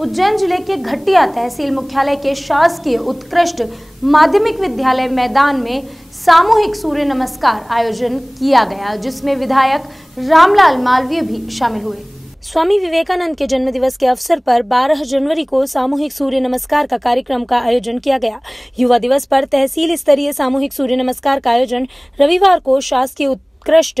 के घटिया तहसील मुख्यालय के शासकीय उत्कृष्ट माध्यमिक विद्यालय मैदान में सामूहिक सूर्य नमस्कार आयोजन किया गया, जिसमें विधायक रामलाल मालवीय भी शामिल हुए। स्वामी विवेकानंद के जन्म दिवस के अवसर पर 12 जनवरी को सामूहिक सूर्य नमस्कार का कार्यक्रम का आयोजन किया गया। युवा दिवस पर तहसील स्तरीय सामूहिक सूर्य नमस्कार का आयोजन रविवार को शासकीय उत्कृष्ट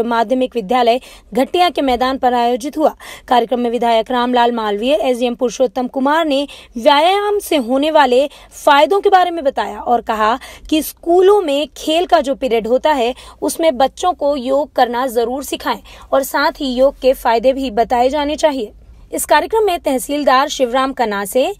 माध्यमिक विद्यालय घटिया के मैदान पर आयोजित हुआ। कार्यक्रम में विधायक रामलाल मालवीय, एसडीएम पुरुषोत्तम कुमार ने व्यायाम से होने वाले फायदों के बारे में बताया और कहा कि स्कूलों में खेल का जो पीरियड होता है, उसमें बच्चों को योग करना ज़रूर सिखाएँ और साथ ही योग के फ़ायदे भी बताए जाने चाहिए। इस कार्यक्रम में तहसीलदार शिवराम कनासे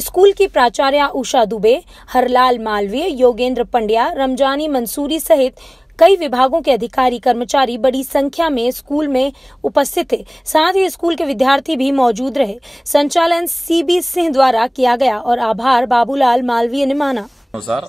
स्कूल की प्राचार्य उषा दुबे, हरलाल मालवीय, योगेंद्र पंड्या, रमजानी मंसूरी सहित कई विभागों के अधिकारी कर्मचारी बड़ी संख्या में स्कूल में उपस्थित थे। साथ ही स्कूल के विद्यार्थी भी मौजूद रहे। संचालन सीबी सिंह द्वारा किया गया और आभार, बाबूलाल मालवीय ने माना। अनुसार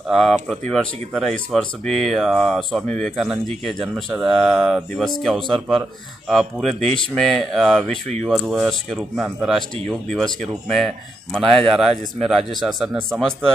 प्रतिवर्ष की तरह इस वर्ष भी स्वामी विवेकानंद जी के जन्म दिवस के अवसर पर पूरे देश में विश्व युवा दिवस के रूप में, अंतर्राष्ट्रीय योग दिवस के रूप में मनाया जा रहा है, जिसमें राज्य शासन ने समस्त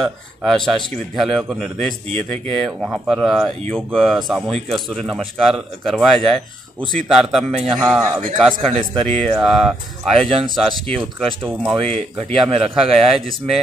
शासकीय विद्यालयों को निर्देश दिए थे कि वहाँ पर योग सामूहिक सूर्य नमस्कार करवाया जाए। उसी तारतम्य में यहाँ विकासखंड स्तरीय आयोजन शासकीय उत्कृष्ट उमावी घटिया में रखा गया है, जिसमें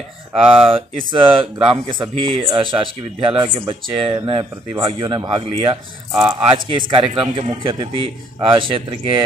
इस ग्राम के सभी शासकीय विद्यालय के बच्चे ने, प्रतिभागियों ने भाग लिया। आज के इस कार्यक्रम के मुख्य अतिथि क्षेत्र के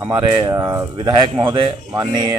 हमारे विधायक महोदय, माननीय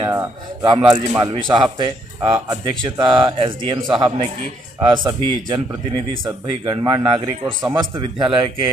रामलाल जी मालवी साहब थे। अध्यक्षता एसडीएम साहब ने की। सभी जनप्रतिनिधि, सभी गणमान्य नागरिक और समस्त विद्यालय के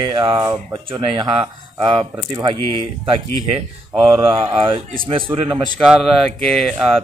बच्चों ने यहाँ प्रतिभागिता की है। और इसमें सूर्य नमस्कार के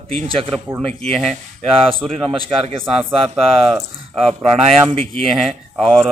तीन चक्र पूर्ण किए हैं। सूर्य नमस्कार के साथ साथ प्राणायाम भी किए हैं और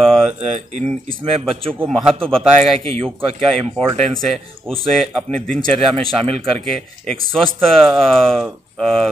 इन इसमें बच्चों को महत्व बताया गया कि योग का क्या इम्पोर्टेंस है उसे अपनी दिनचर्या में शामिल करके एक स्वस्थ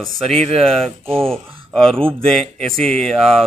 शरीर को रूप दे ऐसी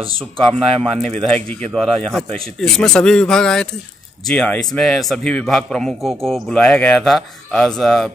शुभकामनाएँ माननीय विधायक जी के द्वारा यहाँ प्रेषित इसमें सभी विभाग आए थे? जी हाँ इसमें सभी विभाग प्रमुखों को बुलाया गया था।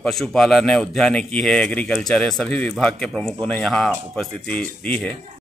पशुपालन है उद्यानिकी है एग्रीकल्चर है सभी विभाग के प्रमुखों ने यहाँ उपस्थिति दी है।